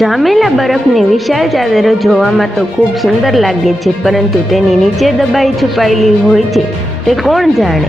જામેલા બરફની વિશાળ ચાદરો જોવામાં તો ખૂબ સુંદર લાગે છે, પરંતુ તેની નીચે દબાઈ છુપાયેલી હોય છે, તે કોણ જાણે?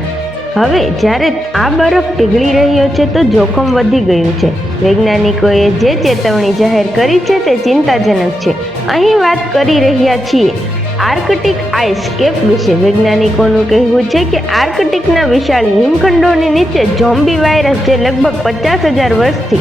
હવે, જ્યારે આ બરફ પીગળી રહ્યો છે, તો જોખમ વધી ગયું છે. વૈજ્ઞાનિકોએ જે ચેતવણી જાહેર કરી છે, તે ચિંતાજનક છે. અહીં વાત કરી રહ્યા છીએ આર્કટિક આઇસ કેપ વિશે. વૈજ્ઞાનિકોનું કહેવું છે કે આર્કટિકના વિશાળ હિમખંડોની નીચે ઝોમ્બી વાયરસ જે લગભગ પચાસ હજાર વર્ષથી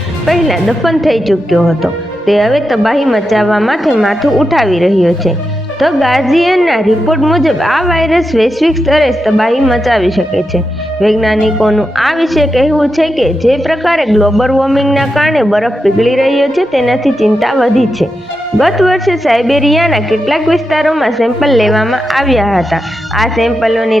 પહેલાં દફન થઈ ચૂક્યો હતો. તે હવે તબાહી મચાવવા માટે માથું ઉઠાવી રહ્યો છે. ધ ગાર્જિયનના રિપોર્ટ મુજબ આ વાયરસ વૈશ્વિક સ્તરે તબાહી મચાવી શકે છે. વૈજ્ઞાનિકોનું આ વિશે કહેવું છે કે જે પ્રકારે ગ્લોબલ વોર્મિંગના કારણે બરફ પીગળી રહ્યો છે તેનાથી ચિંતા વધી છે. ગત વર્ષે સાઇબેરિયાના કેટલાક વિસ્તારોમાં સેમ્પલ લેવામાં આવ્યા હતા. આ સેમ્પલોની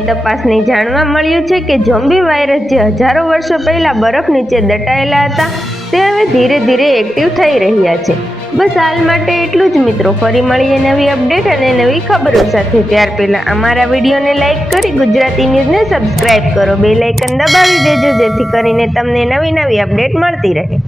તપાસની જાણવા મળ્યું છે કે ઝોમ્બી વાયરસ જે હજારો વર્ષો પહેલાં બરફ નીચે દટાયેલા હતા તે હવે ધીરે ધીરે એક્ટિવ થઈ રહ્યા છે. બસ હાલ માટે એટલું જ મિત્રો. ફરી મળીએ નવી અપડેટ અને નવી ખબરો સાથે. ત્યાર પહેલાં અમારા વિડીયોને લાઇક કરી ગુજરાતી ન્યૂઝને સબસ્ક્રાઇબ કરો. બે લાઇકન દબાવી દેજો જેથી કરીને તમને નવી નવી અપડેટ મળતી રહે.